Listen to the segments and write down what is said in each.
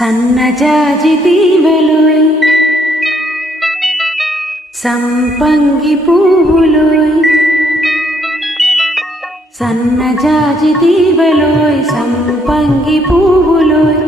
సన్నజాజి దీవెలు సంపంగి పువ్వులు సన్నజాజి దీవెలోయ్ సంపంగి పువ్వులోయ్.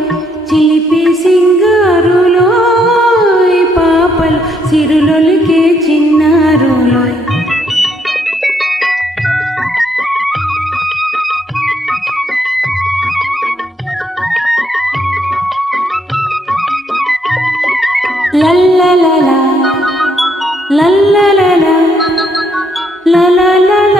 చిలిపి సింగారులోయ్ పాపలు సిరులొలికే చిన్నారులోయ్.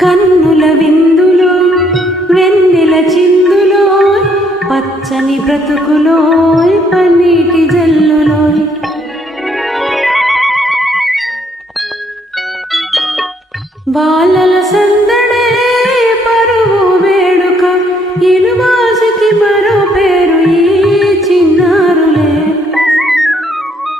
కన్నుల విందులో వెన్నెల చిందులో పచ్చని బ్రతుకులో పన్నీటి జల్లులో బాల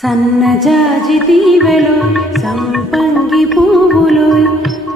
సన్నజాజి దీవెలో సంపంగి పువ్వులో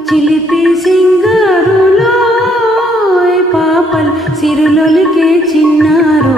చిలిపి సింగారులో పాపలు సిరులొలికే చిన్నారు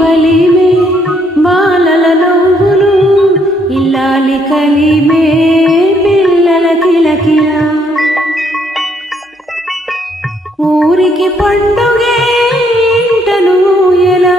బలిమే బాలల నవ్వులు ఇల్లాలి కలిమే పిల్లల కిలకిల ఊరికి పండుగే ఇంటను ఎలా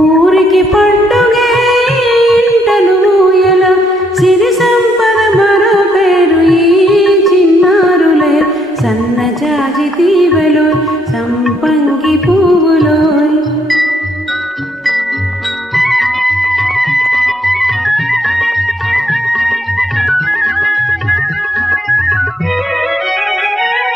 ఊరికి పండుగే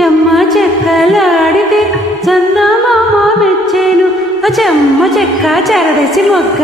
చెమ్మ చెక్కలాడితే చందమామ మెచ్చాను. ఆ చెమ్మ చెక్క చెరడేసి మొగ్గ.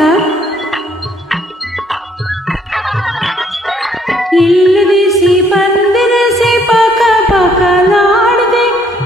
ఇల్లు తీసి పందిరేసి పక్క పక్కలాడితే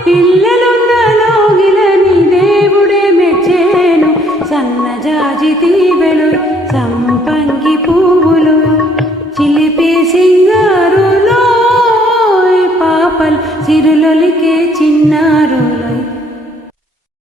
పిల్లలుందలోగిలని దేవుడే మెచ్చేను. సన్నజాజి తీవెలు సింగారులో పాపలు సిరులొలికే చిన్నారులో